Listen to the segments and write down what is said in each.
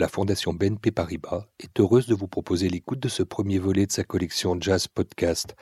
la Fondation BNP Paribas est heureuse de vous proposer l'écoute de ce premier volet de sa collection Jazz Podcast.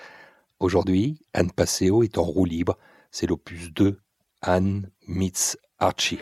Aujourd'hui, Anne Passeo est en roue libre. C'est l'opus 2, Anne meets Archie.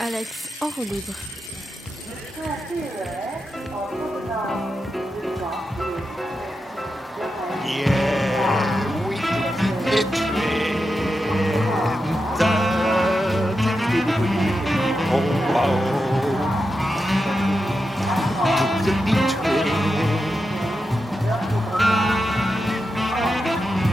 Alex en roue libre.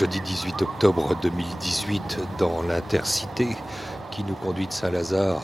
Jeudi 18 octobre 2018, dans l'intercité qui nous conduit de Saint-Lazare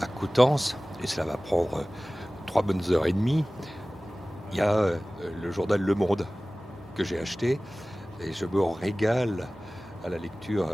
à Coutances, et cela va prendre trois bonnes heures et demie, il y a euh, le journal Le Monde que j'ai acheté, et je me régale à la lecture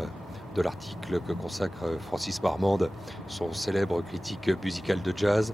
de l'article que consacre Francis Marmande, son célèbre critique musicale de jazz,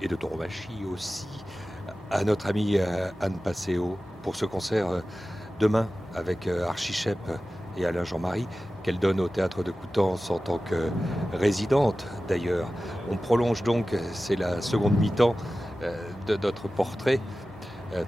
et de Tourmachi aussi, à notre amie euh, Anne Passeo, pour ce concert euh, demain avec euh, Archie Shep et Alain Jean-Marie, qu'elle donne au théâtre de Coutances en tant que résidente d'ailleurs. On prolonge donc, c'est la seconde mi-temps euh, de notre portrait euh,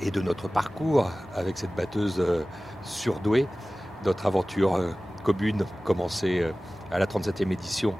et de notre parcours avec cette batteuse surdouée, notre aventure commune commencée à la 37e édition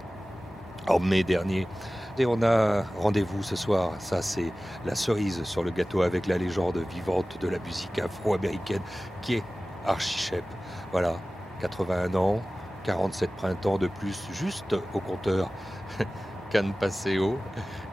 en mai dernier. Et on a rendez-vous ce soir, ça c'est la cerise sur le gâteau avec la légende vivante de la musique afro-américaine qui est Archie Shep. Voilà, 81 ans, 47 printemps de plus juste au compteur qu'Anne Passeo.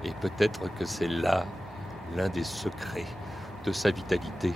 Et peut-être que c'est là l'un des secrets de sa vitalité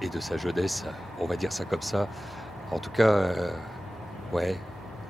et de sa jeunesse, on va dire ça comme ça. En tout cas, euh, ouais,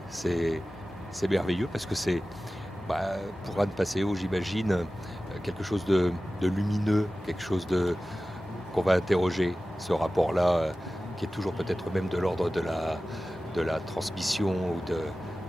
c'est merveilleux parce que c'est bah, pour Anne Passeo, j'imagine, euh, quelque chose de, lumineux, quelque chose de qu'on va interroger, ce rapport-là, euh, qui est toujours peut-être même de l'ordre de la, transmission ou de,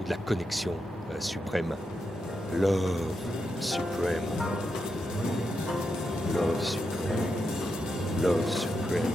la connexion euh, suprême. Love suprême. Love suprême. Love suprême.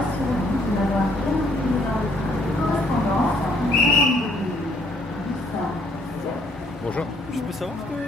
Assurez-vous de l'avoir bien oublié dans votre correspondance en 42 Bonjour. Je peux savoir ce que.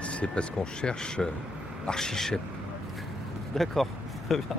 C'est? Parce qu'on cherche euh, Archie Shep. D'accord, très bien.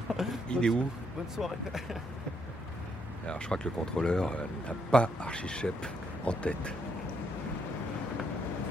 Il est où? Bonne soirée. Alors je crois que le contrôleur euh, n'a pas Archie Shep en tête.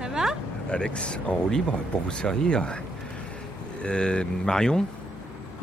Ça va? Alex, en roue libre pour vous servir. Euh, Marion,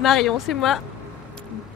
Marion, c'est moi.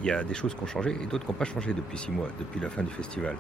Il y a des choses qui ont changé et d'autres qui n'ont pas changé depuis six mois, depuis la fin du festival.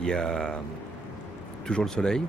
Il y a toujours le soleil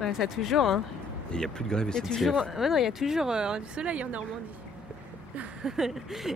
Ouais, ça toujours. Hein. et il n'y a plus de grève Il y a SNCF. toujours, ouais, non, il y a toujours euh, du soleil en Normandie.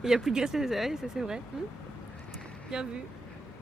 il n'y a plus de de soleil, ça c'est vrai. Hmm Bien vu.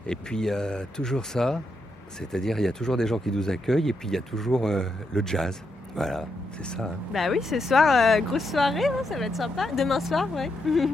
Et puis il y a toujours ça, c'est-à-dire il y a toujours des gens qui nous accueillent et puis il y a toujours euh, le jazz. Voilà, c'est ça. hein. Bah oui, ce soir, euh, grosse soirée, hein, ça va être sympa. Demain soir, ouais.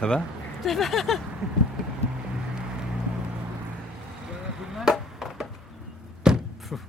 Ça va?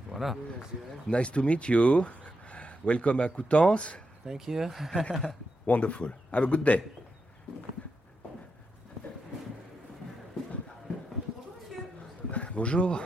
Voilà. Nice to meet you. Welcome à Coutances. Thank you. Wonderful. Have a good day. Bonjour.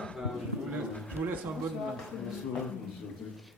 Je vous laisse en bonne main.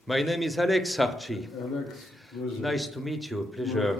My name is Alex Archie. Alex, pleasure. Nice to meet you. Pleasure.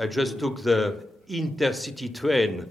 I just took the intercity train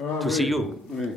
Ah, to oui, see you. Oui.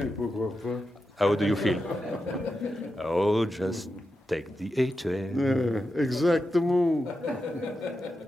Et pourquoi pas How do you feel? Oh, just take the A train. Euh, Exactement.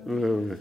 Ouais, ouais.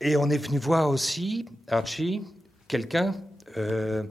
Et on est venu voir aussi, Archie, quelqu'un euh,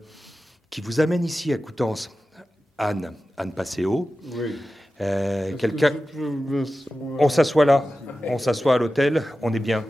qui vous amène ici à Coutances. Anne, Anne Passeo. Oui. Euh, quelqu'un. On s'assoit là, on s'assoit à l'hôtel, on est bien.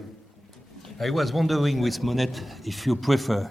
I was wondering with Monette if you prefer.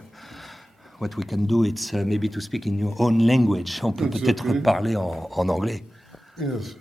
What we can do, it's uh, maybe to speak in your own language. On peut peut-être okay. parler en, en anglais. Yes.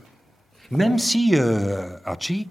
Même si, euh, Archie,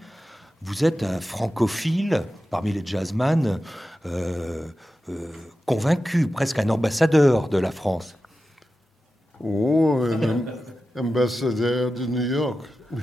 vous êtes un francophile parmi les jazzman, euh, euh, convaincu, presque un ambassadeur de la France. Oh, un am- ambassadeur de New York.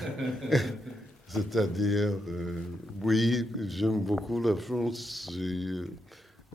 C'est-à-dire, euh, oui, j'aime beaucoup la France et euh,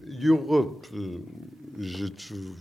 l'Europe, euh, je trouve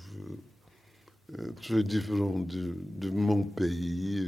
euh, très différent de, mon pays.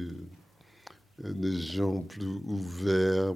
euh, des gens plus ouverts,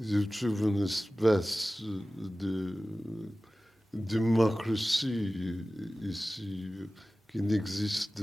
je trouve un espace de démocratie ici qui n'existe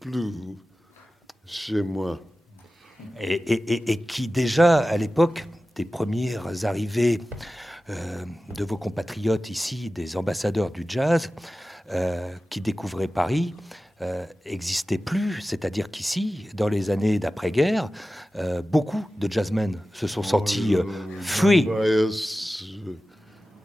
plus chez moi. Et, qui déjà, à l'époque des premières arrivées euh, de vos compatriotes ici, des ambassadeurs du jazz, euh, qui découvraient Paris, euh, plus. C'est-à-dire qu'ici, dans les années d'après-guerre, euh, beaucoup de jazzmen se sont sentis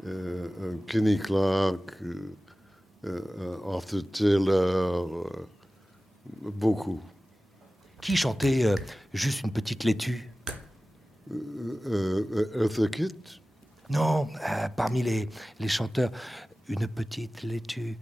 euh, Kenny Clark, Arthur Taylor, beaucoup. Qui chantait euh, juste une petite laitue? Euh, euh, Eartha Kitt, Non, euh, parmi les, les chanteurs, une petite laitue,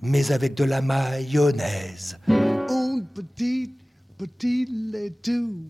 mais avec de la mayonnaise. Une petite, petite laitue.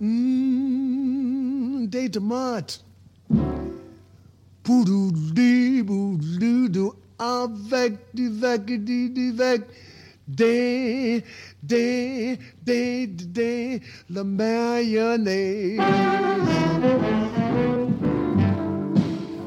Mmh, des tomates. Poudoudou, poudoudou, avec du vac, du du vac. Des, des, des, des, la mayonnaise.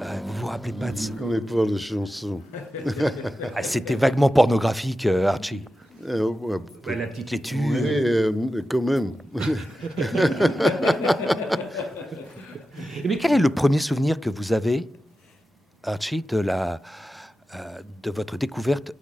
Euh, vous vous rappelez pas de ça? Connais pas les chansons. Ah, C'était vaguement pornographique, euh, Archie. Euh, ouais, Ouais, la petite laitue. mais, euh, quand même. Mais quel est le premier souvenir que vous avez, Archie, de, la, euh, de votre découverte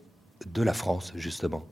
de la France, justement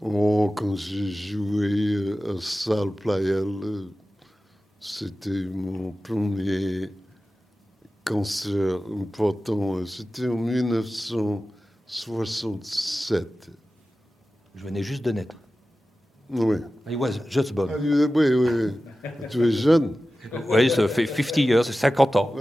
Oh, quand j'ai joué euh, à Salle Playel, euh, c'était mon premier concert important. euh, C'était en 1967. Je venais juste de naître. Oui. I was just born. Ah, oui, oui, oui. Tu es jeune Oui, ça fait 50 years, 50 ans.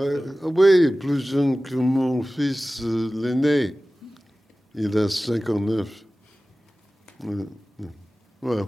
Oui, plus jeune que mon fils l'aîné. Il a 59. Ouais.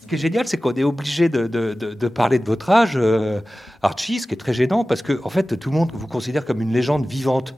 Ce qui est génial, c'est qu'on est obligé de, de- de- de parler de votre âge, euh, Archie, ce qui est très gênant, parce que, en fait, tout le monde vous considère comme une légende vivante.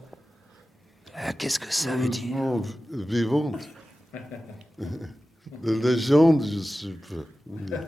Euh, Qu'est-ce que ça veut dire? Non, vivante. La légende, je sais pas.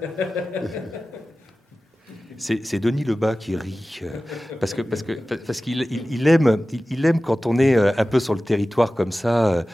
C'est c'est Denis Lebas qui rit, euh, parce que parce que parce qu'il il, il aime il, il aime quand on est euh, un peu sur le territoire comme ça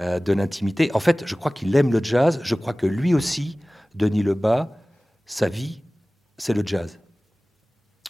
euh, de l'intimité. En fait, je crois qu'il aime le jazz. Je crois que lui aussi, Denis Lebas, sa vie, c'est le jazz.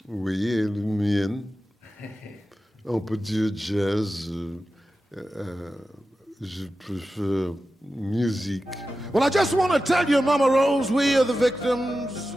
Oui, et le mien. On peut dire jazz. euh, euh, je préfère musique. Well, I just want to tell you, Mama Rose, we are the victims.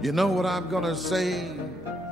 You know what I'm going to say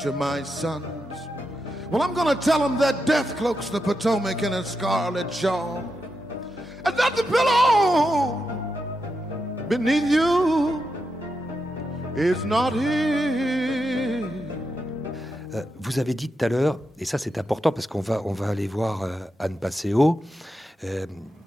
to my sons? Well, I'm going to tell them that death cloaks the Potomac in a scarlet shawl. And that the pillow beneath you is not here. Euh, vous avez dit tout à l'heure, et ça c'est important parce qu'on va, on va aller voir euh, Anne Passeo, euh,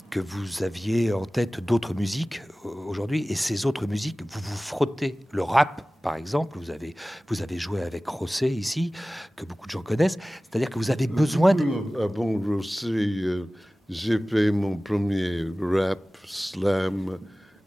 que vous aviez en tête d'autres musiques euh, aujourd'hui, et ces autres musiques, vous vous frottez. Le rap, par exemple, vous avez, vous avez joué avec Rosset ici, que beaucoup de gens connaissent, c'est-à-dire que vous avez besoin de... Avant Rossi, euh, j'ai fait mon premier rap slam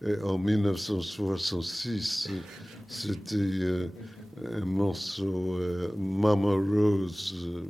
euh, en 1966. C'était euh, un morceau Mama Rose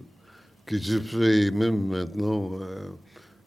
que je fais même maintenant.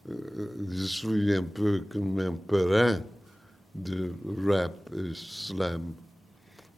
Euh, je suis un peu comme un parrain de rap et slam.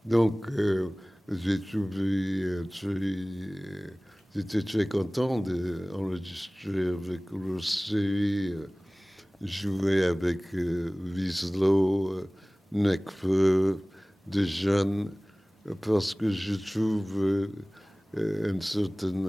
Donc, euh, j'ai trouvé euh, J'étais très content d'enregistrer avec Rossi, euh, jouer avec euh, Wieslow, Necfeu, des jeunes, parce que je trouve un certain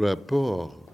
rapport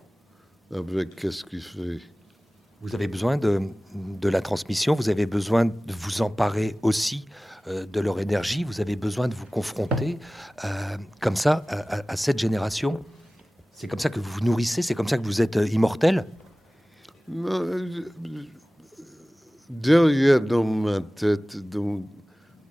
avec qu'est-ce qu'il fait. Vous avez besoin de, de la transmission, vous avez besoin de vous emparer aussi euh, de leur énergie, vous avez besoin de vous confronter euh, comme ça à, cette génération. C'est comme ça que vous vous nourrissez, c'est comme ça que vous êtes euh, immortel derrière dans ma tête, dans,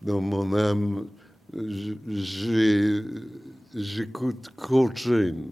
dans mon âme, j'écoute Coltrane.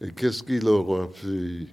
Et qu'est-ce qu'il aura fait?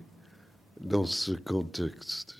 Dans ce contexte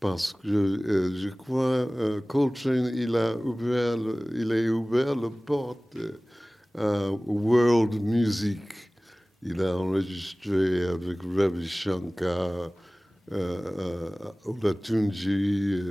Parce que euh, je crois euh, Coltrane, il a ouvert, il a ouvert la porte euh, à world music. Il a enregistré avec Ravi Shankar, euh, euh, Olatunji.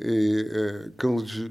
et, quand je-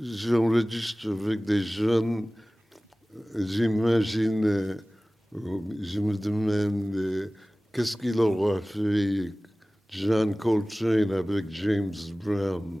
j'enregistre avec des jeunes, j'imagine, je me demande euh, qu'est-ce qu'il aura fait John Coltrane avec James Brown?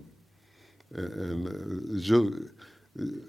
Euh, je, euh,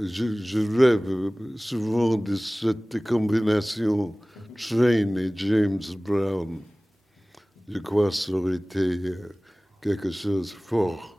je, je rêve souvent de cette combinaison Train et James Brown. Je crois que ça aurait été quelque chose de fort.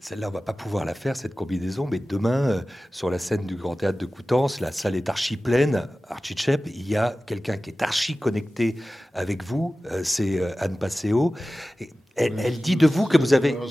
Celle-là, on va pas pouvoir la faire, cette combinaison, mais demain, euh, sur la scène du Grand Théâtre de Coutances, la salle est archi pleine, archi chep, il y a quelqu'un qui est archi connecté avec vous, euh, c'est euh, Anne Passeo. Et elle, elle dit de vous que vous avez...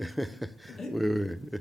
Oui, oui.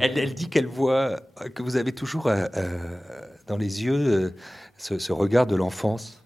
Elle, elle dit qu'elle voit que vous avez toujours dans les yeux ce, ce regard de l'enfance.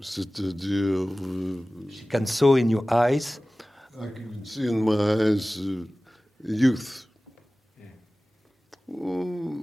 C'est-à-dire, euh, She can saw in your eyes. I can see in my eyes uh, youth. Mm,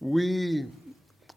oui,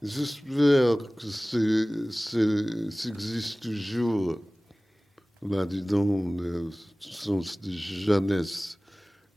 j'espère que c'est- c'est- ça existe toujours là-dedans, le sens de jeunesse.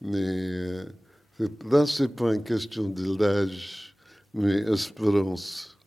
Mais euh, c'est- là, ce n'est pas une question de l'âge, mais espérance.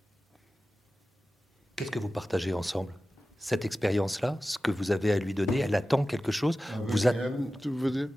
Qu'est-ce que vous partagez ensemble? Cette expérience-là, ce que vous avez à lui donner, elle attend quelque chose? Vous a- Anne, tu veux dire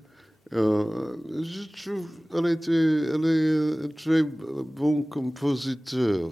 Euh, Je trouve qu'elle était, elle est un très bon compositeur.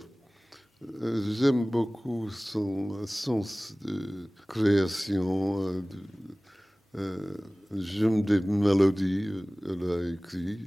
Euh, J'aime beaucoup son sens de création. euh, de- euh, J'aime des mélodies, euh, elle a écrit.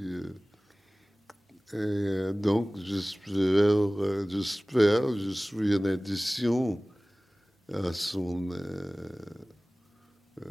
Et donc, j'espère, euh, j'espère, je suis une addition à son, euh, euh,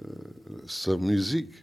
sa musique.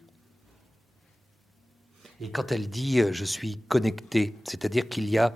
Et quand elle dit je suis connecté, c'est-à-dire qu'il y a,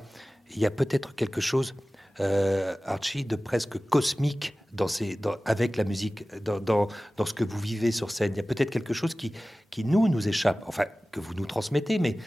il y a peut-être quelque chose, Archie, de presque cosmique dans ces, avec la musique, dans, dans, dans ce que vous vivez sur scène. Il y a peut-être quelque chose qui, qui nous, nous échappe, enfin, que vous nous transmettez, mais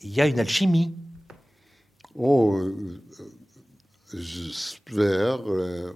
il y a une alchimie. Oh, euh, j'espère. euh,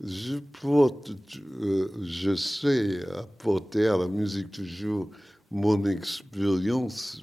je porte, euh, je sais apporter à la musique toujours mon expérience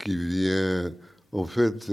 qui vient en fait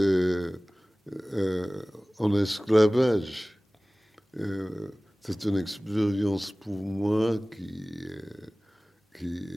en esclavage. C'est une expérience pour moi qui, qui,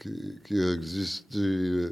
qui, qui a existé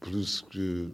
plus que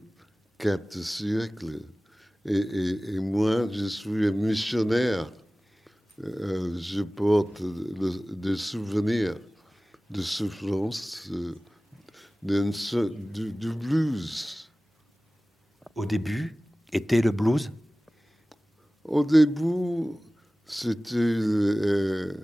quatre siècles. Et, et- et moi, je suis un missionnaire. Euh, je porte le- des souvenirs de souffrance, euh, du, du blues. Au début, était le blues? Au début, c'était euh,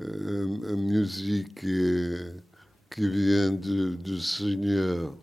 une musique qui vient du, du Seigneur.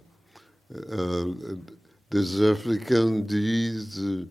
Euh, des Africains disent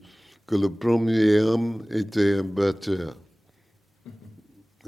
que le premier homme était un batteur.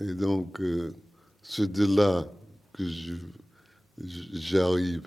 Et donc, euh, c'est de là que je- je- j'arrive.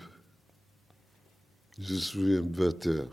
Je suis un batteur,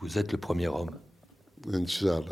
Vous êtes le premier homme. Inch'Allah.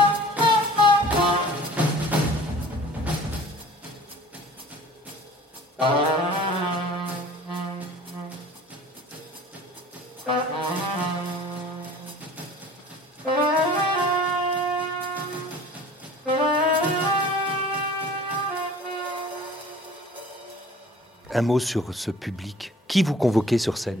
Un mot sur ce public. Qui vous convoquez sur scène?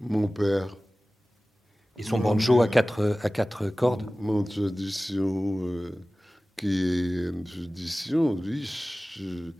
Mon père, Et son banjo à quatre, à quatre cordes? Mon tradition, euh, qui est une tradition riche, euh,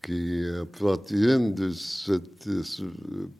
qui appartient de cette, euh, ce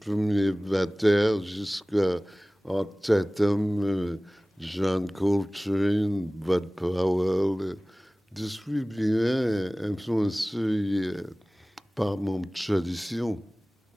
premier batteur jusqu'à Art Tatum, euh, John Coltrane, Bud Powell. Je suis bien influencé par mon tradition.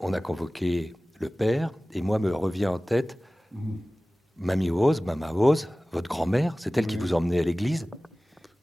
On a convoqué le père, et moi me revient en tête Mamie Rose, Mama Rose, votre grand-mère, c'est elle qui vous emmenait à l'église?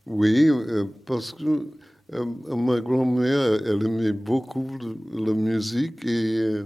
Oui, euh, parce que euh, ma grand-mère, elle aimait beaucoup le- la musique et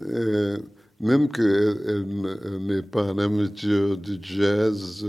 euh, même qu'elle elle, elle n'est pas un amateur de jazz,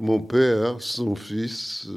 mon père, son fils,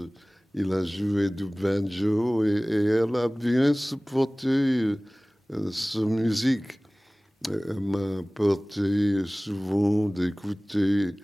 il a joué du banjo et, elle a bien supporté euh, sa musique. Elle m'a apporté souvent d'écouter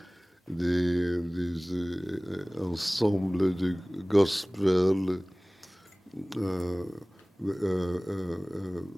des, des euh, ensembles de gospel, euh,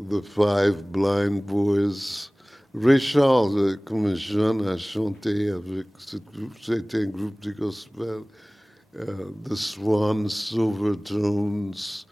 The Five Blind Boys. Euh, comme jeune, a chanté avec c'était un groupe de gospel. Euh, the Swan Silvertones,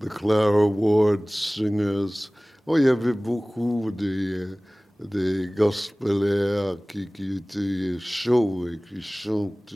the Clara Ward Singers. Oh, il y avait beaucoup euh, des gospelaires qui, qui étaient chauds et qui chantent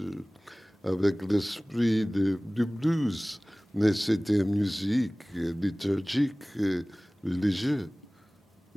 avec l'esprit de- du blues. Mais c'était musique euh, liturgique, euh, religieuse.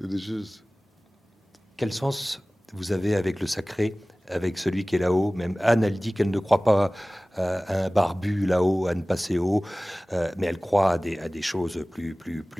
religieuse. Quel sens vous avez avec le sacré, avec celui qui est là-haut. Même Anne, elle dit qu'elle ne croit pas euh, à un barbu là-haut, à ne passer haut, euh, mais elle croit à des, à choses plus,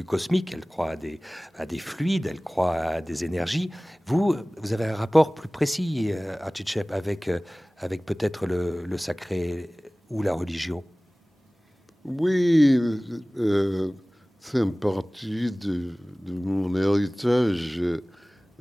cosmiques, elle croit à des, à des fluides, elle croit à des énergies. Vous, vous avez un rapport plus précis, euh, Architchep, avec, euh, avec peut-être le, sacré ou la religion? Oui, c'est une partie de, de mon héritage.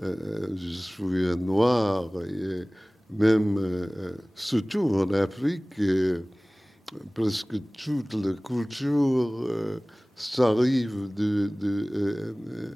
Je suis un noir et même, euh, euh, surtout en Afrique, euh, presque toute la culture euh, s'arrive de, de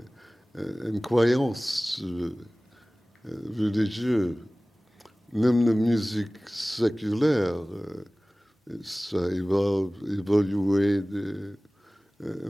une croyance religieuse. Même la musique séculaire. ça va évoluer de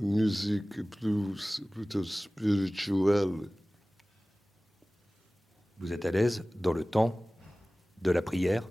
musique plus, plutôt spirituelle. Vous êtes à l'aise dans le temps de la prière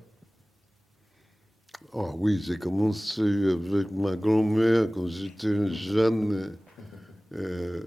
Ah oui, j'ai commencé avec ma grand-mère quand j'étais jeune. euh,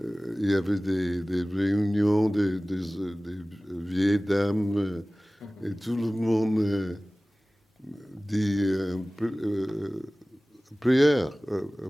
euh, il y avait des, réunions des, vieilles dames et tout le monde euh, dit pri- prière,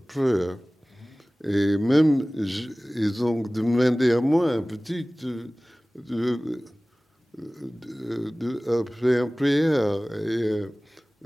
prayer. Et même, ils ont demandé à moi, un petit, de, de, à faire une prière. Et euh,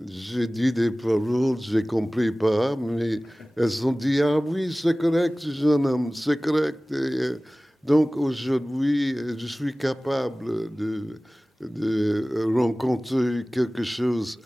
j'ai dit des paroles, j'ai compris pas, mais elles ont dit Ah oui, c'est correct, jeune homme, c'est correct. Euh, donc aujourd'hui, euh, je suis capable de, de rencontrer quelque chose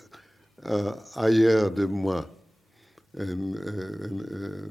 euh, ailleurs de moi. Euh, euh,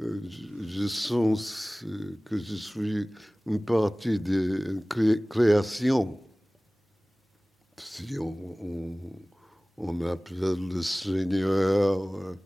euh, je, sens euh, que je suis une partie de création. Si on, on, on appelle le Seigneur, euh,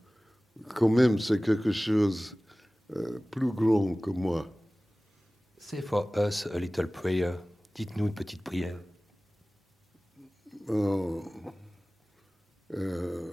quand même c'est quelque chose euh, plus grand que moi. Say for us a little prayer. Dites-nous une petite prière. Oh, uh,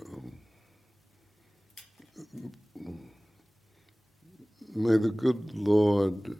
may the good Lord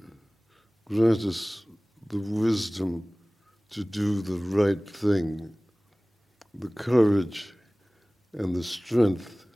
grant us the wisdom to do the right thing, the courage and the strength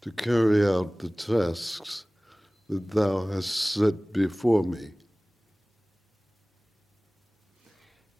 to carry out the tasks that thou hast set before me.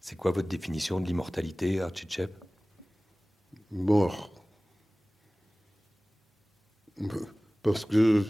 C'est quoi votre définition de l'immortalité, Archichep? Mort. Parce que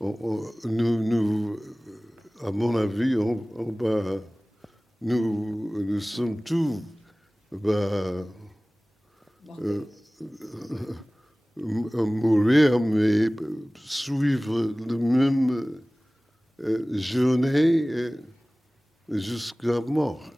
on- on- nous, nous, à mon avis, on, on va, nous, nous sommes tous bah, euh, m- mourir, mais suivre le même euh, journée euh, jusqu'à mort.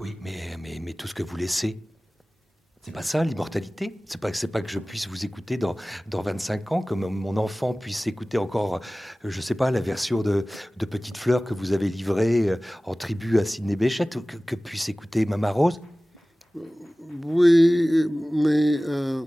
Oui, mais, mais, mais tout ce que vous laissez, c'est pas ça l'immortalité. C'est pas, pas que je puisse vous écouter dans, dans 25 ans, que mon- enfant puisse écouter encore, euh, je sais pas, la version de, de Petite Fleur que vous avez livrée euh, en tribu à Sidney Béchette, que, puisse écouter Mama Rose. Oui, mais euh,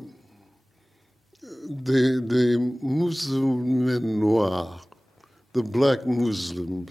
des, des musulmans noirs, the black Muslims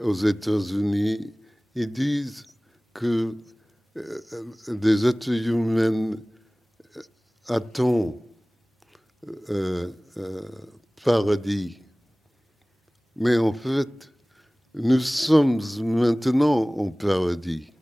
aux États-Unis, ils disent que des êtres humains attendent euh, euh, paradis? Mais en fait, nous sommes maintenant en paradis.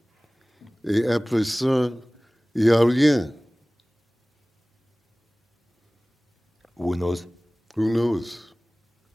Et après ça, il n'y a rien. Who knows? Who knows?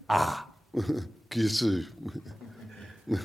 Ah Qui sait?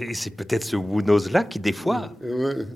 Et c'est peut-être ce who knows là qui, des fois, Ouais.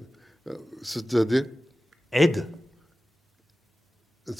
C'est-à-dire, aide.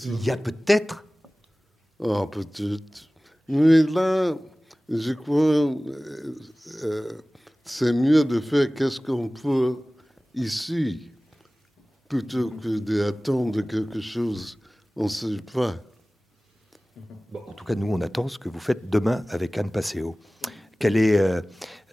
Il y a peut-être ah, peut-être. Mais là, je crois euh, euh, c'est mieux de faire qu'est-ce qu'on peut ici, plutôt que d'attendre quelque chose, on ne sait pas. Bon, en tout cas, nous, on attend ce que vous faites demain avec Anne Passeo. Quel est. euh,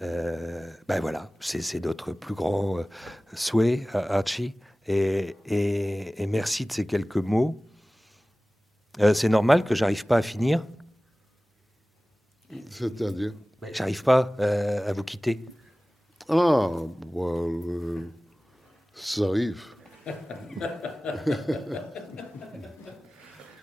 euh, ben voilà, c'est notre plus grand euh, souhait, Archie. Et, et- et merci de ces quelques mots. Euh, c'est normal que j'arrive pas à finir. C'est-à-dire, J'arrive pas euh, à vous quitter. ah, well, euh, ça arrive.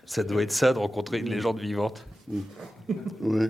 Ça doit être ça de rencontrer une légende vivante. Oui,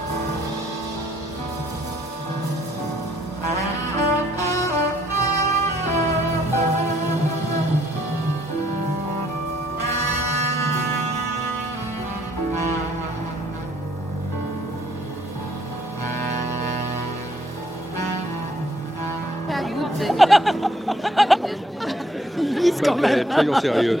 Soyons sérieux.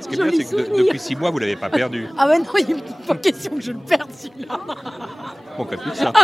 Ce qui est bien, c'est que de- depuis six mois, vous l'avez pas perdu. Ah ouais, non, il n'est pas question que je le perde celui-là. On fait plus ça.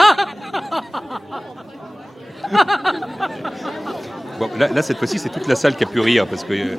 Bon, là, là, cette fois-ci, c'est toute la salle qui a pu rire parce que euh,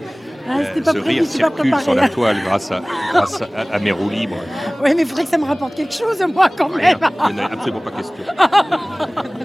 Ah, c'était pas ce prévu, rire pas circule sur la toile grâce à, grâce à, à mes roues libres. Oui, mais il faudrait que ça me rapporte quelque chose, moi, quand Rien, même. il n'y en a absolument pas question.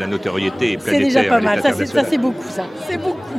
La notoriété est C'est planétaire. déjà pas mal. Ça, c'est, c'est beaucoup, ça. C'est beaucoup.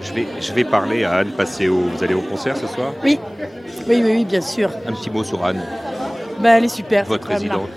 Je vais, je vais parler à Anne Passeo. Vous allez au concert ce soir? Oui, oui, oui, oui, bien sûr. Un petit mot sur Anne. Bah, elle est super. votre présidente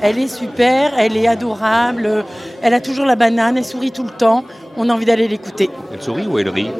Elle est super, elle est adorable, elle a toujours la banane, elle sourit tout le temps. On a envie d'aller l'écouter. Elle sourit ou elle rit?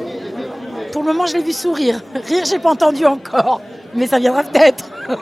Pour le moment, je l'ai vu sourire. Rire, j'ai pas entendu encore, mais ça viendra peut-être.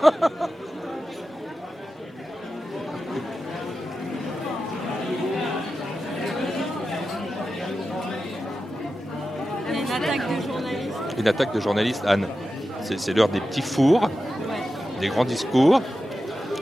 Il y a une attaque de journalistes. Une attaque de journalistes, Anne. C'est l'heure des petits fours, des grands discours,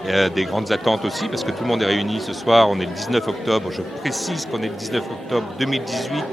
euh, des grandes attentes aussi, parce que tout le monde est réuni ce soir. On est le 19 octobre. Je précise qu'on est le 19 octobre 2018,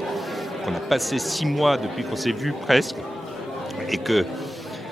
qu'on a passé six mois depuis qu'on s'est vu presque, et que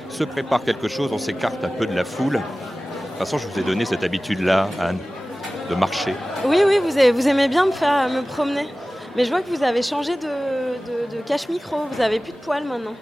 se prépare quelque chose, on s'écarte un peu de la foule. De toute façon, je vous ai donné cette habitude-là, Anne, de marcher. Oui, oui, vous, aimez bien me faire me promener. Mais je vois que vous avez changé de, de, de cache-micro. Vous avez plus de poils maintenant.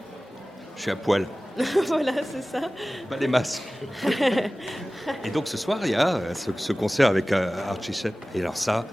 Je suis à poil, voilà, c'est ça. pas les masques. Et donc ce soir, il y a euh, ce, ce concert avec euh, Archie Shepp. Et alors ça,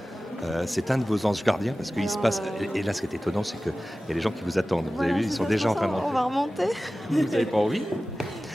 euh, c'est un de vos anges gardiens parce qu'il se passe. Et, et là, ce qui est étonnant, c'est qu'il y a des gens qui vous attendent. Vous avez vu, ils sont déjà en train de On va remonter. Vous n'avez pas envie?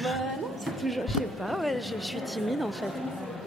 Bah non, c'est toujours. Je sais pas, ouais, je, je suis timide en fait.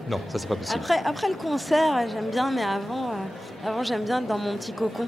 Non, ça c'est pas possible. Après, après le concert, j'aime bien, mais avant, euh, avant j'aime bien être dans mon petit cocon.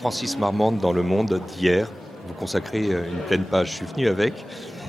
Francis Marmande dans Le Monde d'hier, vous consacrez euh, une pleine page. Je suis venu avec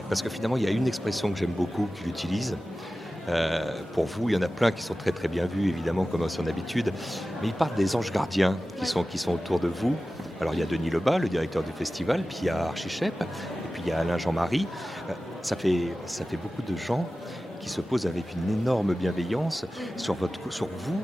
parce que finalement, il y a une expression que j'aime beaucoup qu'il utilise. Euh, pour vous, il y en a plein qui sont très très bien vus, évidemment, comme à son habitude. Mais il parle des anges gardiens qui sont, qui sont autour de vous. Alors il y a Denis Lebas, le directeur du festival, puis il y a Archie Shepp, et puis il y a Alain Jean-Marie. Euh, ça, fait, ça fait beaucoup de gens qui se posent avec une énorme bienveillance sur, votre, sur vous,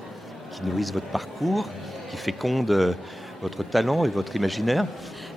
qui nourrissent votre parcours, qui fécondent votre talent et votre imaginaire.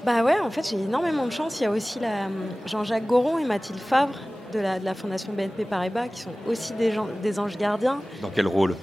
Bah ouais, en fait, j'ai énormément de chance. Il y a aussi la, Jean-Jacques Goron et Mathilde Favre de la, de la Fondation BNP Paribas qui sont aussi des, gens, des anges gardiens. Dans quel rôle?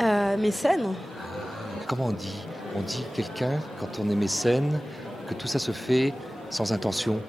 Euh, mécènes. Comment on dit? On dit quelqu'un, quand on est mécène, que tout ça se fait sans intention.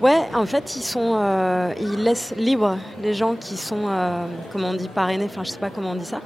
Ouais, en fait, ils sont, euh, ils laissent libre les gens qui sont, euh, comment on dit, parrainés. Enfin, je sais pas comment on dit ça.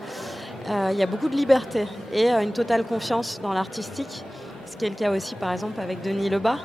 Euh, Il y a beaucoup de liberté et euh, une totale confiance dans l'artistique, ce qui est le cas aussi, par exemple, avec Denis Lebas.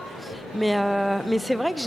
Mais, euh, c'est vrai que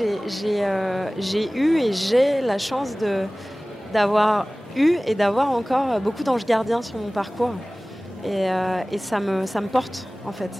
euh, j'ai eu et j'ai la chance d'avoir eu et d'avoir encore beaucoup d'anges gardiens sur mon parcours. Et, euh, et ça, me, ça me porte, en fait.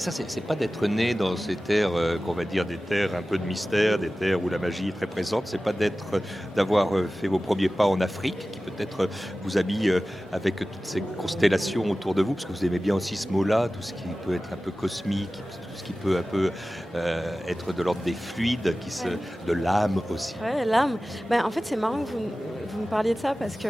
Ça, c'est pas d'être né dans ces terres, euh, qu'on va dire des terres un peu de mystère, des terres où la magie est très présente. C'est pas d'être, d'avoir euh, fait vos premiers pas en Afrique, qui peut-être euh, vous habille euh, avec toutes ces constellations autour de vous, parce que vous aimez bien aussi ce mot-là, tout ce qui peut être un peu cosmique, tout ce qui peut un peu euh, être de l'ordre des fluides, qui se, de l'âme aussi. Ouais, l'âme. Ben, en fait, c'est marrant que vous, vous me parliez de ça parce que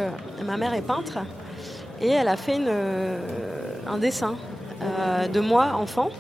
ma mère est peintre et elle a fait euh, un dessin euh, de moi, enfant,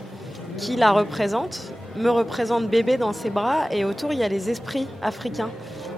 qui la représente, me représente bébé dans ses bras et autour, il y a les esprits africains.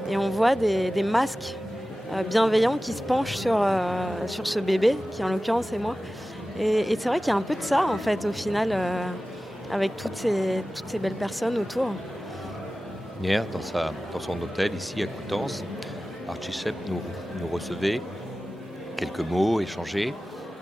Et on voit des, masques euh, bienveillants qui se penchent sur, euh, sur ce bébé, qui en l'occurrence est moi. Et, c'est vrai qu'il y a un peu de ça, en fait, au final, avec toutes ces, belles personnes autour. Hier, dans, son hôtel ici à Coutances, nous recevait quelques mots échangés,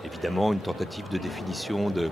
évidemment une tentative de définition de,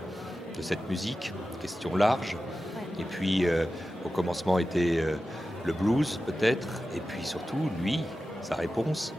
de cette musique, question large, et puis euh, au commencement était euh, le blues peut-être, et puis surtout lui, sa réponse,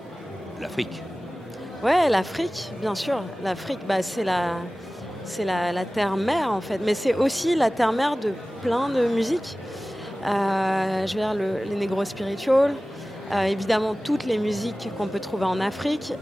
l'Afrique. Ouais, l'Afrique, bien sûr. L'Afrique, bah, c'est la, c'est la, la terre-mère en fait, mais c'est aussi la terre-mère de plein de musiques. Euh, je veux dire le- les négro spirituals, évidemment toutes les musiques qu'on peut trouver en Afrique,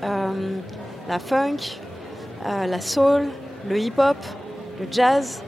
la funk, la soul, le hip-hop, le jazz,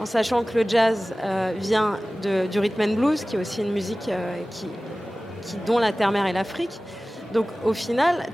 en sachant que le jazz euh, vient du rhythm and blues, qui est aussi une musique euh, qui, dont la terre-mère est l'Afrique. Donc au final,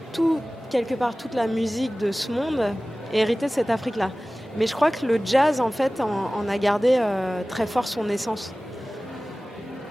quelque part, toute la musique de ce monde est héritée de cette Afrique-là. Mais je crois que le jazz, en fait, en, a gardé euh, très fort son essence.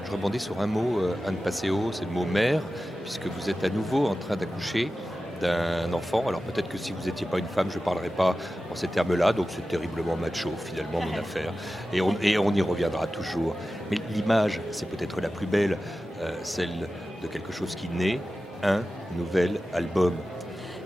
Je rebondis sur un mot, euh, Anne Passeo, c'est le mot mère, puisque vous êtes à nouveau en train d'accoucher d'un enfant. Alors peut-être que si vous n'étiez pas une femme, je ne parlerais pas en ces termes-là, donc c'est terriblement macho finalement mon affaire, et on, et on y reviendra toujours. Mais l'image, c'est peut-être la plus belle, euh, celle de quelque chose qui naît, un nouvel album.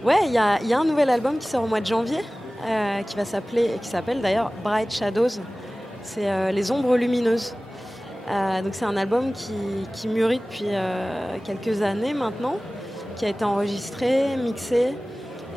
Ouais, il y a, il y a un nouvel album qui sort au mois de janvier, euh, qui va s'appeler, qui s'appelle d'ailleurs Bright Shadows. C'est euh, les ombres lumineuses. Donc c'est un album qui, qui mûrit depuis quelques années maintenant. Qui a été enregistré, mixé,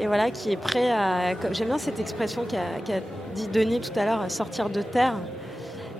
et voilà, qui est prêt à. J'aime bien cette expression qu'a dit Denis tout à l'heure, sortir de terre.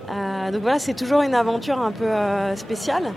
Euh, donc voilà, c'est toujours une aventure un peu euh, spéciale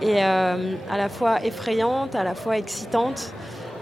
et euh, à la fois effrayante, à la fois excitante.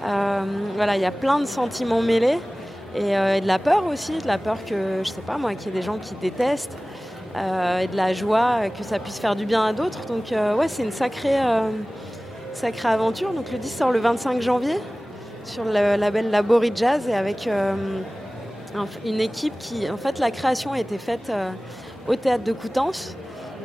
Voilà, il y a plein de sentiments mêlés et, et de la peur aussi, de la peur que, je sais pas moi, qu'il y ait des gens qui détestent et de la joie que ça puisse faire du bien à d'autres. Donc ouais, c'est une sacrée, sacrée aventure. Donc le 10 sort le 25 janvier sur le label Labori Jazz et avec euh, un- une équipe qui, en fait, la création a été faite euh, au théâtre de Coutances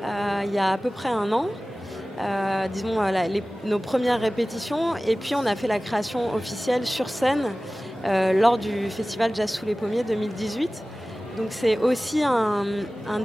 euh, il y a à peu près un an. Disons nos premières répétitions et puis on a fait la création officielle sur scène lors du festival Jazz sous les pommiers 2018. Donc c'est aussi un,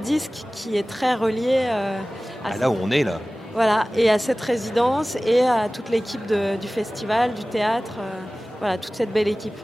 disque qui est très relié euh, à, Ah, là où on est là. Voilà, et à cette résidence et à toute l'équipe du festival, du théâtre, euh, voilà, toute cette belle équipe.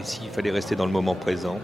Et s'il fallait rester dans le moment présent,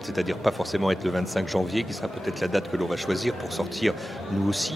c'est-à-dire pas forcément être le 25 janvier, qui sera peut-être la date que l'on va choisir pour sortir, nous aussi,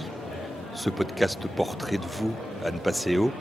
ce podcast portrait de vous, Anne Passeo.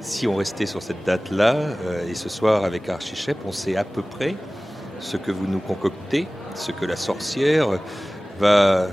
Si on restait sur cette date-là, euh, et ce soir avec Archie Shep, on sait à peu près ce que vous nous concoctez, ce que la sorcière va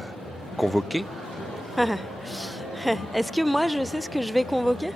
convoquer. Est-ce que moi je sais ce que je vais convoquer?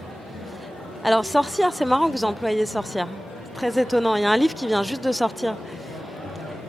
Alors sorcière, c'est marrant que vous employiez sorcière. Très étonnant. Il y a un livre qui vient juste de sortir.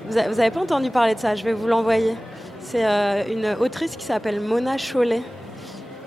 Vous n'avez pas entendu parler de ça? Je vais vous l'envoyer. C'est euh, une autrice qui s'appelle Mona Chollet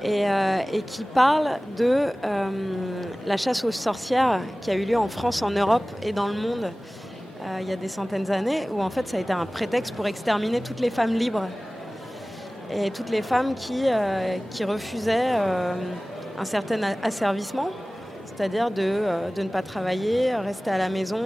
et, euh, et qui parle de euh, la chasse aux sorcières qui a eu lieu en France, en Europe et dans le monde il y a des centaines d'années, où en fait ça a été un prétexte pour exterminer toutes les femmes libres et toutes les femmes qui, euh, qui refusaient euh, un certain asservissement, c'est-à-dire de, euh, de ne pas travailler, rester à la maison.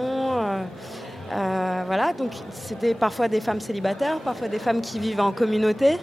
voilà, donc c'était parfois des femmes célibataires, parfois des femmes qui vivaient en communauté,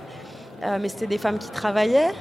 mais c'était des femmes qui travaillaient,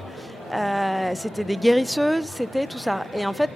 c'était des guérisseuses, c'était tout ça. Et en fait,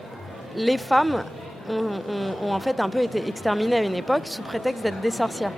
les femmes ont, ont- en fait un peu été exterminées à une époque sous prétexte d'être des sorcières.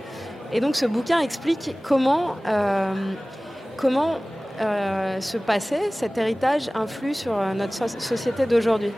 Et donc ce bouquin explique comment, comment euh, ce passé, cet héritage influe sur euh, notre so- société d'aujourd'hui.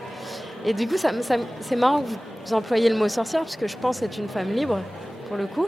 Et du coup, ça, ça c'est marrant que vous employiez le mot sorcière, parce que je pense être une femme libre, pour le coup.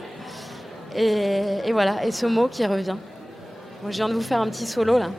Et, et voilà, et ce mot qui revient. Bon, je viens de vous faire un petit solo là.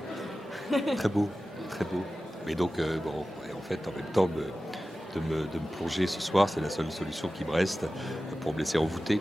Très beau, très beau. Mais donc, euh, bon, en fait, en même temps, me- de, me, de me plonger ce soir, c'est la seule solution qui me reste euh, pour me laisser envoûter.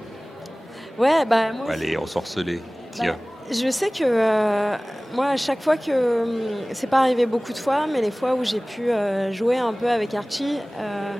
Ouais, bah moi. Allez, ensorceler. Tiens. Je sais que euh, moi, à chaque fois que. hum, C'est pas arrivé beaucoup de fois, mais les fois où j'ai pu euh, jouer un peu avec Archie, euh,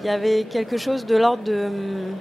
il y avait quelque chose de l'ordre de, hum,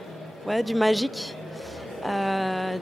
ouais, du magique,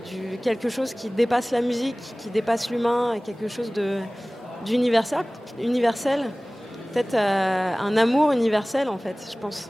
du, quelque chose qui dépasse la musique, qui dépasse l'humain, et quelque chose de, d'universel, universel. Peut-être un amour universel, en fait, je pense.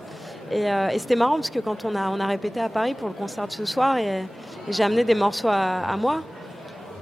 Et, c'était marrant parce que quand on a, on a répété à Paris pour le concert de ce soir, et, j'ai amené des morceaux à moi.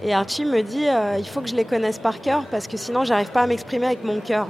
Et Archie me dit euh, il faut que je les connaisse par cœur parce que sinon j'arrive pas à m'exprimer avec mon cœur.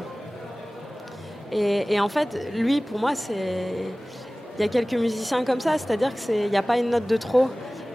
Et, et en fait, lui, pour moi, c'est il y a quelques musiciens comme ça, c'est-à-dire que c'est il n'y a pas une note de trop.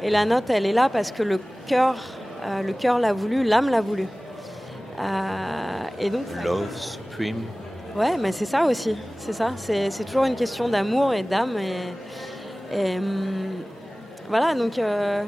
Et la note, elle est là parce que le cœur, euh, le cœur l'a voulu, l'âme l'a voulu. Euh, et donc, Love Supreme. Ouais, mais c'est ça aussi. C'est ça. C'est c'est toujours une question d'amour et d'âme. Et, et, hum, voilà, donc euh,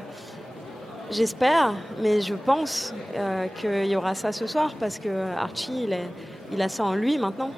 j'espère, mais je pense euh, qu'il y aura ça ce soir parce que Archie, il, est, il a ça en lui maintenant.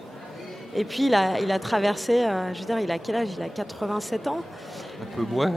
Et puis il a, il a traversé, euh, je veux dire, il a quel âge? Il a 87 ans. Un peu moins,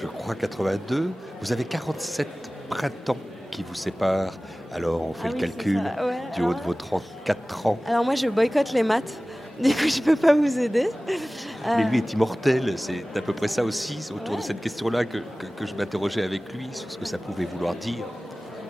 je crois 82. Vous avez 47 printemps qui vous séparent. Alors, on fait Ah le calcul ouais. du haut de vos 34 ans. Alors moi, je boycotte les maths. Du coup, je peux pas vous aider. Mais Euh, lui est immortel, c'est à peu près ça aussi, autour de cette question-là que, que- que je m'interrogeais avec lui, sur ce que ça pouvait vouloir dire.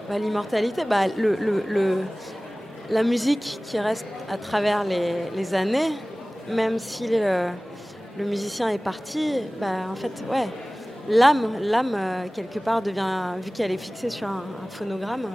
Bah, L'immortalité, bah, le, le- le- la musique qui reste à travers les, les années, même si le, le musicien est parti, bah, en fait, ouais, l'âme, l'âme euh, quelque part devient, vu qu'elle est fixée sur un, un phonogramme,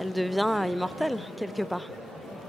elle devient immortelle quelque part.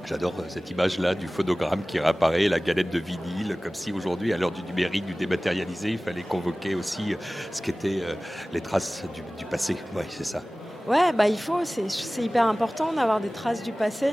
J'adore cette image-là du phonogramme qui réapparaît, la galette de vinyle, comme si aujourd'hui, à l'heure du numérique, du dématérialisé, il fallait convoquer aussi euh, ce qu'étaient euh, les traces du, passé. Oui, c'est ça. Ouais, bah il faut, c'est hyper important d'avoir des traces du passé.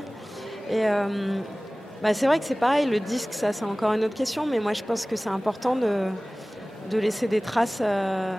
Et, euh, Bah, c'est vrai que c'est pareil, le disque, ça c'est encore une autre question, mais moi je pense que c'est important de, laisser des traces, euh,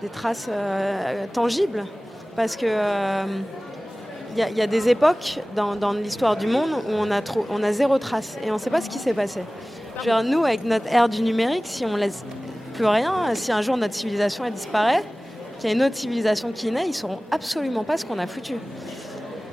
des traces euh, tangibles. Parce que euh, y, a- il y a des époques dans, l'histoire du monde où on a, trop, on a zéro trace et on ne sait pas ce qui s'est passé. Nous, avec notre ère du numérique, si on laisse plus rien, si un jour notre civilisation disparaît, qu'il y a une autre civilisation qui naît, ils sauront absolument pas ce qu'on a foutu.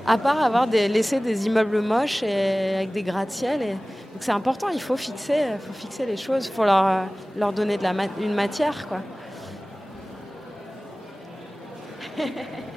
À part avoir laissé des immeubles moches et avec des gratte-ciel. Et... Donc c'est important, il faut fixer, faut fixer les choses, il faut leur, donner de la une matière. Quoi.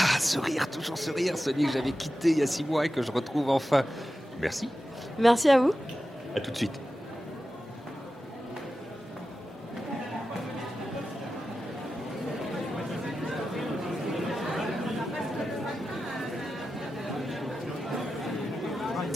Ah, sourire, toujours sourire, celui que j'avais quitté il y a six mois et que je retrouve enfin. Merci. Merci à vous. À tout de suite.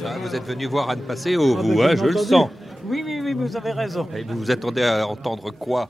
Ah, vous êtes venu voir Anne Passeo, Ah, vous, mais hein, je le sens. Oui, oui, oui, vous avez raison. Et vous vous attendez à entendre quoi?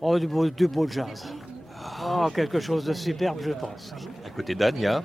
Oh, du beau, du beau jazz. Oh, quelque chose de superbe, je pense. À côté d'Anne, il y a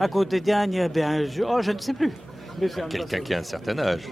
À côté d'Anne, bien, je, oh, je ne sais plus. Quelqu'un qui a un certain âge.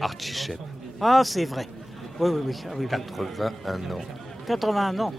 Archie Shep, Ah, c'est vrai. Oui, oui, oui. Ah, oui, oui. 81 ans. 81 ans.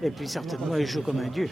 Et puis certainement, il joue comme un dieu.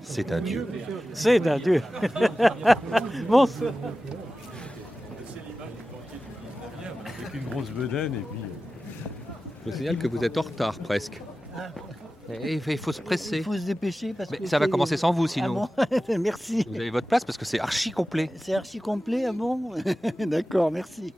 C'est un dieu. C'est un dieu. Bonsoir. Avec une grosse bedaine et puis. Je vous signale que vous êtes en retard presque. Et Il faut se presser. Il faut se dépêcher parce Mais que ça va commencer sans vous sinon. Ah bon Merci. Vous avez votre place parce que c'est archi complet. C'est archi complet, ah bon D'accord, merci.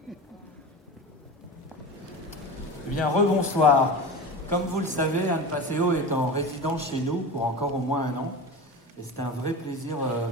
Eh bien, rebonsoir. Comme vous le savez, Anne Passeo est en résidence chez nous pour encore au moins un an. Et c'est un vrai plaisir euh,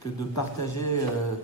que de partager euh,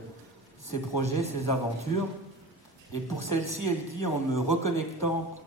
ses projets, ses aventures. Et pour celle-ci, elle dit en me reconnectant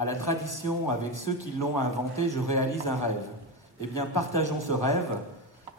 à la tradition avec ceux qui l'ont inventé, je réalise un rêve. Eh bien, partageons ce rêve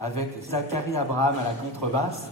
avec Zachary Abraham à la contrebasse,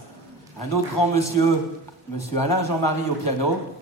un autre grand monsieur, monsieur Alain Jean-Marie au piano,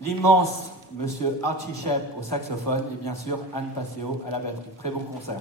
l'immense monsieur Archie Shep au saxophone et bien sûr Anne Passeo à la batterie. Très bon concert.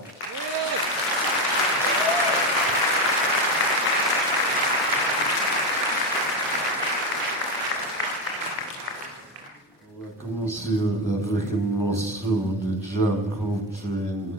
On va commencer avec un morceau de John Coltrane,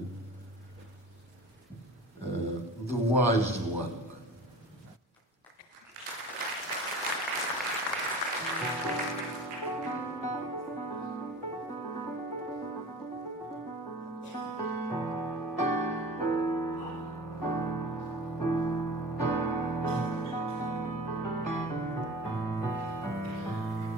euh, The Wise One.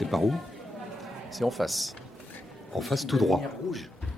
C'est par où? C'est en face. En face, tout droit.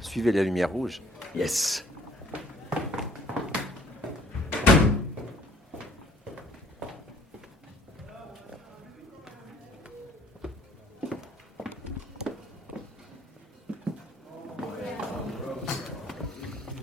Suivez la lumière rouge. Yes.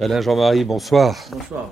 Alain Jean-Marie, bonsoir. Bonsoir.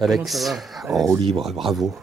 Alex, Comment ça va, en roue libre, bravo.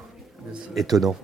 Merci. Étonnant.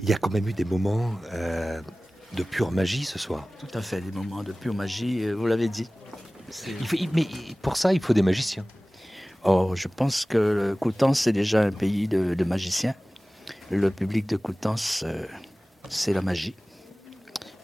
Il y a quand même eu des moments euh, de pure magie ce soir. Tout à fait, des moments de pure magie, euh, vous l'avez dit. Il faut- il- mais pour ça, il faut des magiciens. Oh, je pense que le Coutances, c'est déjà un pays de, de magiciens. Le public de Coutances, euh, c'est la magie.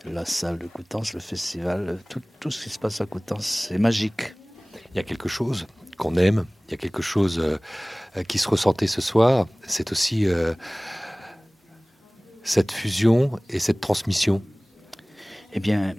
La salle de Coutances, le festival, tout, tout ce qui se passe à Coutances, c'est magique. Il y a quelque chose qu'on aime, il y a quelque chose euh, euh, qui se ressentait ce soir. C'est aussi euh, cette fusion et cette transmission. Eh bien,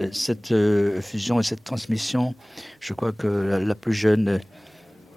euh, cette euh, fusion et cette transmission, je crois que la, plus jeune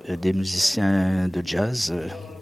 euh, des musiciens de jazz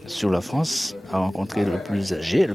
sur la France a rencontré le plus âgé.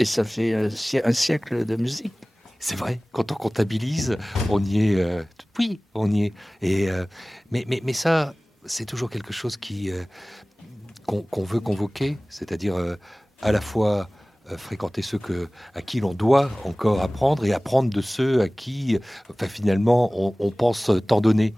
Et ça fait un, siè- un siècle de musique. C'est vrai, quand on comptabilise, on y est. oui, on y est. Et, mais, ça, c'est toujours quelque chose qu'on veut convoquer, c'est-à-dire à la fois fréquenter ceux à qui l'on doit encore apprendre et apprendre de ceux à qui, finalement, on, pense tant donner.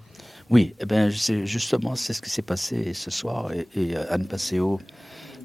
Oui, eh ben, justement, c'est ce qui s'est passé ce soir. Et, euh, Anne Passeo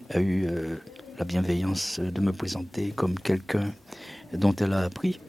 a eu euh, la bienveillance de me présenter comme quelqu'un dont elle a appris.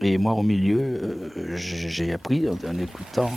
Et moi, au milieu, euh, j'ai appris en, en écoutant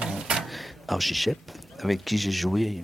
Archie Shepp, avec qui j'ai joué,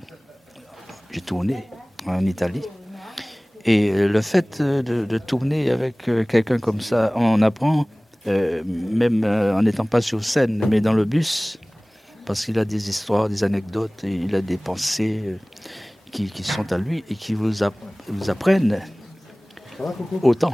j'ai tourné en Italie. Et euh, le fait euh, de, de tourner avec euh, quelqu'un comme ça, on apprend, euh, même en n'étant pas sur scène, mais dans le bus, parce qu'il a des histoires, des anecdotes, et il a des pensées qui, qui sont à lui et qui vous, app- vous apprennent autant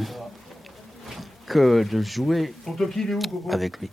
que de jouer avec lui.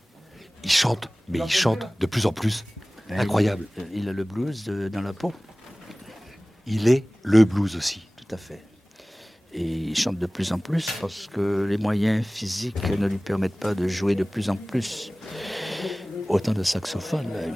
Il chante, mais il chante de plus en plus. Incroyable. Il, il a le blues de- dans la peau. Il est le blues aussi. Tout à fait. Et il chante de plus en plus parce que les moyens physiques ne lui permettent pas de jouer de plus en plus autant de saxophone euh,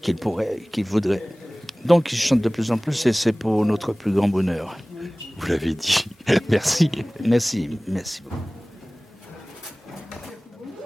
qu'il pourrait, qu'il voudrait. Donc il chante de plus en plus et c'est pour notre plus grand bonheur. Vous l'avez dit. Merci. Merci, merci beaucoup.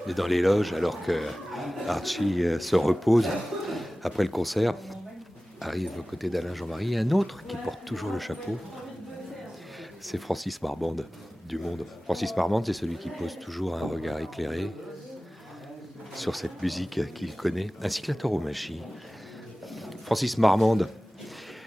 Et dans les loges, alors que Archie euh, se repose après le concert, arrive aux côtés d'Alain Jean-Marie un autre qui porte toujours le chapeau. C'est Francis Marbande du Monde. Francis Marbande, c'est celui qui pose toujours un regard éclairé sur cette musique qu'il connaît, ainsi que la tauromachie. Francis Marmande,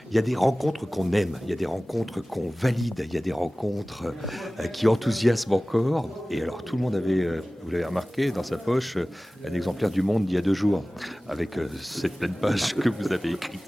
il y a des rencontres qu'on aime, il y a des rencontres qu'on valide, il y a des rencontres euh, qui enthousiasment encore. Et alors tout le monde avait, euh, vous l'avez remarqué, dans sa poche, euh, un exemplaire du Monde d'il y a deux jours, avec cette pleine page que vous avez écrite.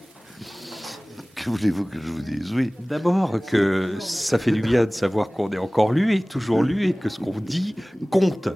Que voulez-vous que je vous dise? Oui. D'abord que ça fait du bien de savoir qu'on est encore lu et toujours lu et que ce qu'on dit compte.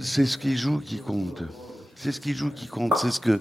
C'est ce qui joue qui compte. C'est ce qui joue qui compte. C'est ce que,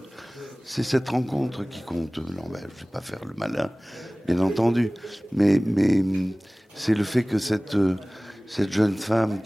c'est cette rencontre qui compte. Non, ben, je vais pas faire le malin, bien entendu, mais, mais c'est le fait que cette, cette jeune femme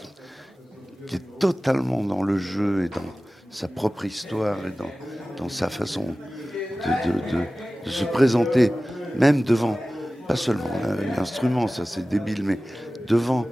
qui est totalement dans le jeu et dans sa propre histoire et dans, dans sa façon de, de- de- de se présenter, même devant, pas seulement l'in- l'instrument, ça c'est débile, mais devant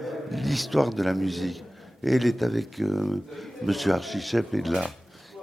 l'histoire de la musique. Et elle est avec euh, Monsieur Archichep et là,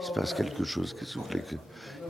il se passe quelque chose. Que-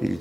Et, et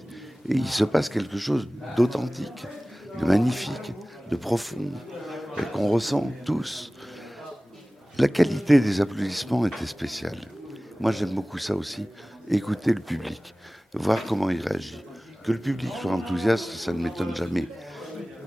il se passe quelque chose d'authentique, de magnifique, de profond, et qu'on ressent tous. La qualité des applaudissements était spéciale. Moi, j'aime beaucoup ça aussi, écouter le public, voir comment il réagit. Que le public soit enthousiaste, ça ne m'étonne jamais.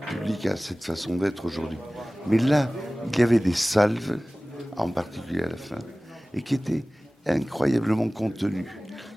Le public a cette façon d'être aujourd'hui. Mais là, il y avait des salves, en particulier à la fin, et qui étaient incroyablement contenues.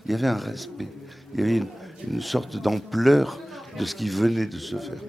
Il y avait un respect, il y avait une, sorte d'ampleur de ce qui venait de se faire.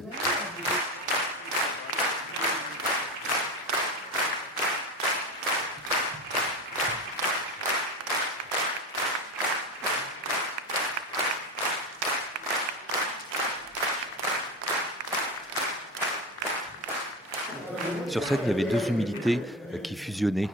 Sur scène, il y avait deux humilités euh, qui fusionnaient.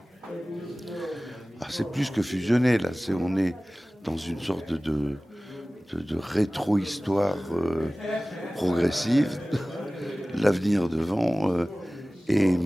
c'est plus que fusionné, là. C'est, on est dans une sorte de, de, de rétro-histoire euh, progressive, l'avenir devant, euh, et,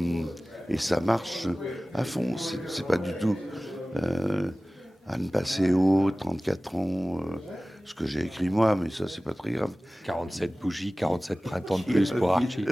et ça marche à fond. C'est, pas du tout euh, Anne Passeo, 34 ans, ce que j'ai écrit moi, mais ça, c'est pas très grave. 47 bougies, 47 printemps de plus pour Archie.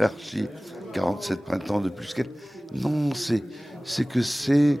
Archie, 47 printemps de plus qu'elle. Non, c'est, c'est que c'est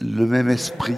le même esprit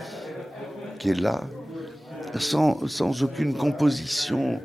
qui est là, sans, sans aucune composition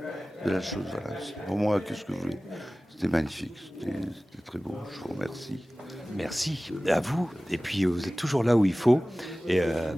de la chose. Voilà. Pour moi, qu'est-ce que vous voulez C'était magnifique, c'était, très beau. Je vous remercie. Merci à vous. Et puis vous êtes toujours là où il faut. Et euh,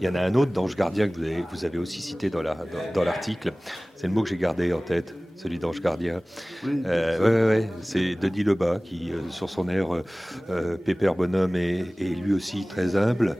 il y en a un autre d'ange gardien que vous avez, aussi cité dans, la, dans l'article. C'est le mot que j'ai gardé en tête, celui d'ange gardien. Oui. Euh, ouais, ouais. C'est Denis Lebas qui, euh, sur son air euh, euh, Pépère Bonhomme, est, est lui aussi très humble,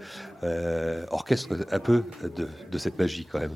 orchestre un peu de, de cette magie quand même.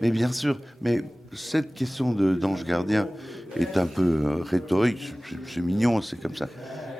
Mais bien sûr, mais cette question de, d'ange gardien est un peu rhétorique, c'est, c'est mignon, c'est comme ça.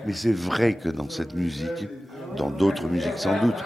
Mais c'est vrai que dans cette musique, dans d'autres musiques sans doute,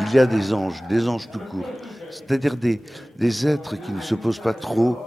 il y a des anges, des anges tout court. C'est-à-dire des, des êtres qui ne se posent pas trop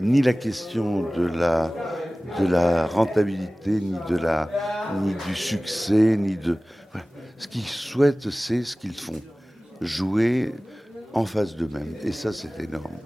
ni la question de la, de la rentabilité, ni, de la, ni du succès, ni de... voilà. Ce qu'ils souhaitent, c'est ce qu'ils font. Jouer en face d'eux-mêmes. Et ça, c'est énorme.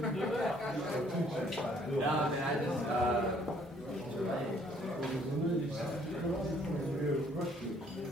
I I just, uh,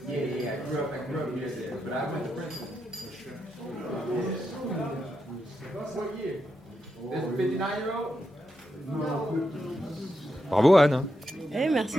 yeah, yeah, I grew up, I grew up near there, but I went to Princeton. What year? This year old? Bravo Anne. hein. Eh, merci.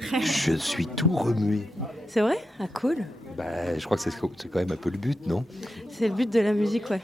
Je suis tout remué. C'est vrai? Ah, cool. Bah, je crois que c'est, c'est quand même un peu le but, non? C'est le but de la musique, ouais.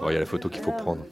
Bon, il y a la photo qu'il faut prendre.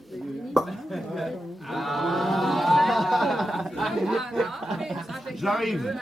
J'arrive.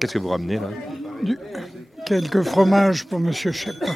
Qu'est-ce que vous ramenez là? Du- Quelques fromages pour Monsieur Chapin.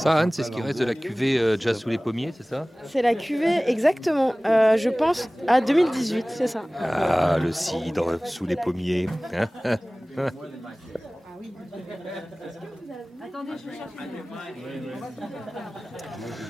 Ça, Anne, c'est ce qui reste de la cuvée euh, Jazz sous les pommiers, c'est ça C'est la cuvée, exactement. Euh, je pense à 2018, c'est ça. Ah, le cidre sous les pommiers.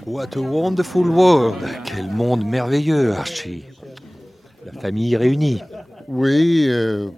What a wonderful world Quel monde merveilleux, Archie La famille réunie. Oui, euh,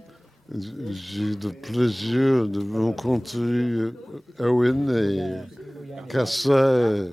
j'ai le plaisir de rencontrer euh, Owen et Cassa. euh,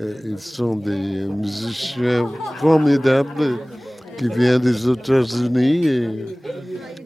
euh, Ils sont des musiciens formidables qui viennent des États-Unis.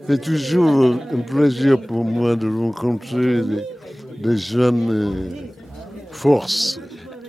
C'est toujours un plaisir pour moi de rencontrer des, jeunes forces.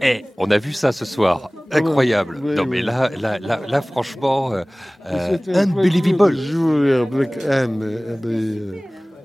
Eh, on a vu ça ce soir. Incroyable. Oui, non, oui. mais là, là, là, là franchement, euh, euh, unbelievable. jouer avec Anne. Elle est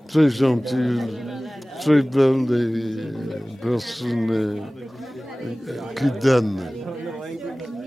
très gentille, très belle et euh, personne euh, euh, qui donne.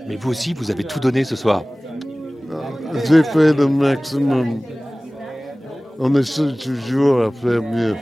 Mais vous aussi, vous avez tout donné ce soir. J'ai fait le maximum. On essaie toujours à faire mieux.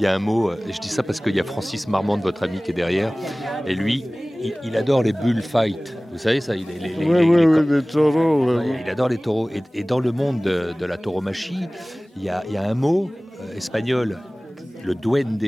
Il y a un mot, euh, et je dis ça parce qu'il y a Francis Marmande, votre ami, qui est derrière, et lui, il, il adore les bullfights. Vous savez ça il, les- les- Oui, les- oui, les- oui, les taureaux. oui, oui. Il adore les taureaux. Et, et dans le monde de, de la tauromachie, il y a, il y a un mot euh, espagnol, le duende.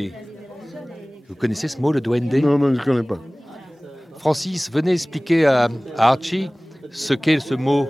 Vous connaissez ce mot, le duende? Non, non, je ne connais pas. Francis, venez expliquer à, à Archie ce qu'est ce mot,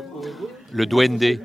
le duende.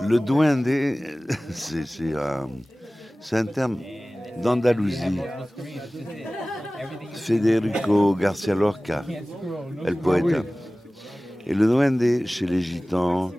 Le duende, c'est c'est un, terme d'Andalousie. Federico Garcia Lorca le poète. Et le duende, chez les gitans,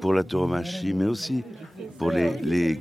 pour la tauromachie, mais aussi pour les, les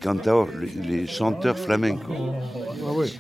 les, chanteurs flamencos.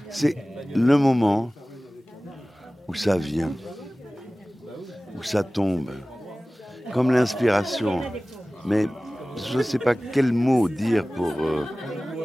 C'est le moment où ça vient. où ça tombe, comme l'inspiration. Je ne sais pas quel mot dire pour euh,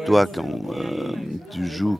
toi quand euh, tu joues.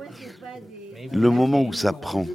Le moment où ça prend,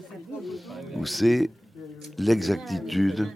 où c'est l'exactitude,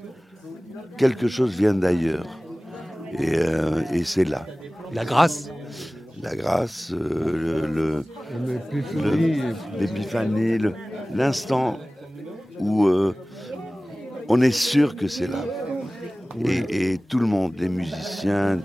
quelque chose vient d'ailleurs. Et, euh, et c'est là. La grâce La grâce, euh, le- L'épiphanie. l'instant où euh, on est sûr que c'est là. Et, et tout le monde, les musiciens,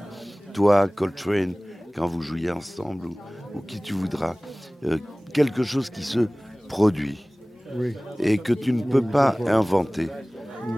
toi, Coltrane, quand vous jouiez ensemble, ou, ou qui tu voudras, euh, quelque chose qui se produit Oui. et que tu ne peux pas inventer,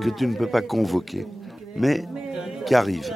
que tu ne peux pas convoquer, mais qui arrive.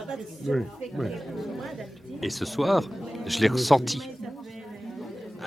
Oui, oui. Et ce soir, je l'ai ressenti.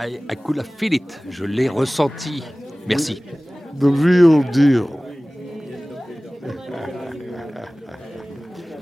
I, I could have feel it. Je l'ai ressenti. Merci. The real deal.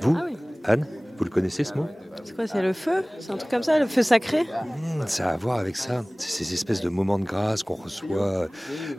Vous, Anne, vous le connaissez ce mot? C'est quoi, c'est le feu C'est un truc comme ça, le feu sacré Hmm, Ça a à voir avec ça. C'est ces espèces de moments de grâce qu'on reçoit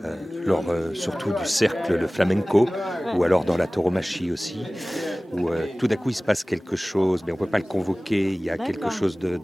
euh, lors euh, surtout du cercle, le flamenco, ou alors dans la tauromachie aussi, où euh, tout d'un coup il se passe quelque chose, mais on ne peut pas le convoquer. Il y a quelque chose de-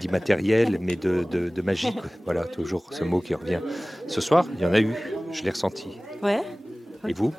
d'immatériel, mais de, de- de magique. Voilà, toujours ce mot qui revient. Ce soir, il y en a eu. Je l'ai ressenti. Ouais. Et vous?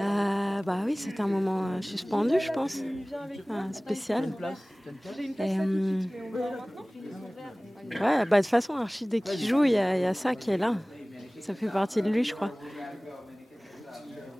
Euh, bah oui, c'était un moment euh, suspendu, je pense. Ah, spécial. Et, hum, ouais, bah de toute façon, Archie, dès qu'il joue, il y, a il y a ça qui est là. Ça fait partie de lui, je crois.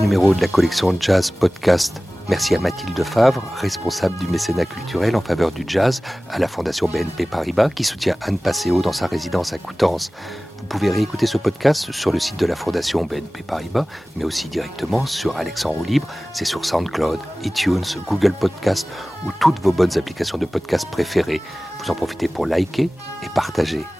numéro de la collection Jazz Podcast. Merci à Mathilde Favre, responsable du mécénat culturel en faveur du jazz à la Fondation BNP Paribas, qui soutient Anne Passeo dans sa résidence à Coutances. Vous pouvez réécouter ce podcast sur le site de la Fondation BNP Paribas, mais aussi directement sur Alex en libre. C'est sur SoundCloud, iTunes, Google Podcast ou toutes vos bonnes applications de podcast préférées. Vous en profitez pour liker et partager.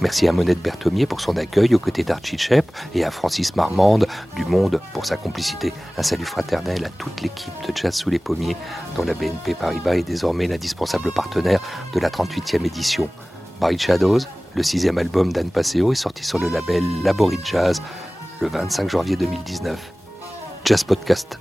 Merci à Monette Berthomier pour son accueil aux côtés d'Archie Shep et à Francis Marmande du Monde pour sa complicité. Un salut fraternel à toute l'équipe de Jazz sous les pommiers, dont la BNP Paribas est désormais l'indispensable partenaire de la 38e édition. Bright Shadows, le sixième album d'Anne Passeo, est sorti sur le label Laborit Jazz le 25 janvier 2019. Jazz Podcast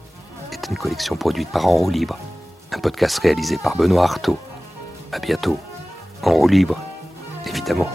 est une collection produite par En roue libre, un podcast réalisé par Benoît Artaud. À bientôt. En roue libre, évidemment.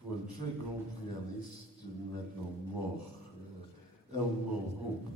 Pour un très grand pianiste maintenant mort, euh, Elmo Hope.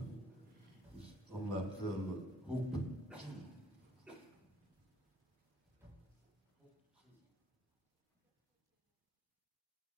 On l'appelle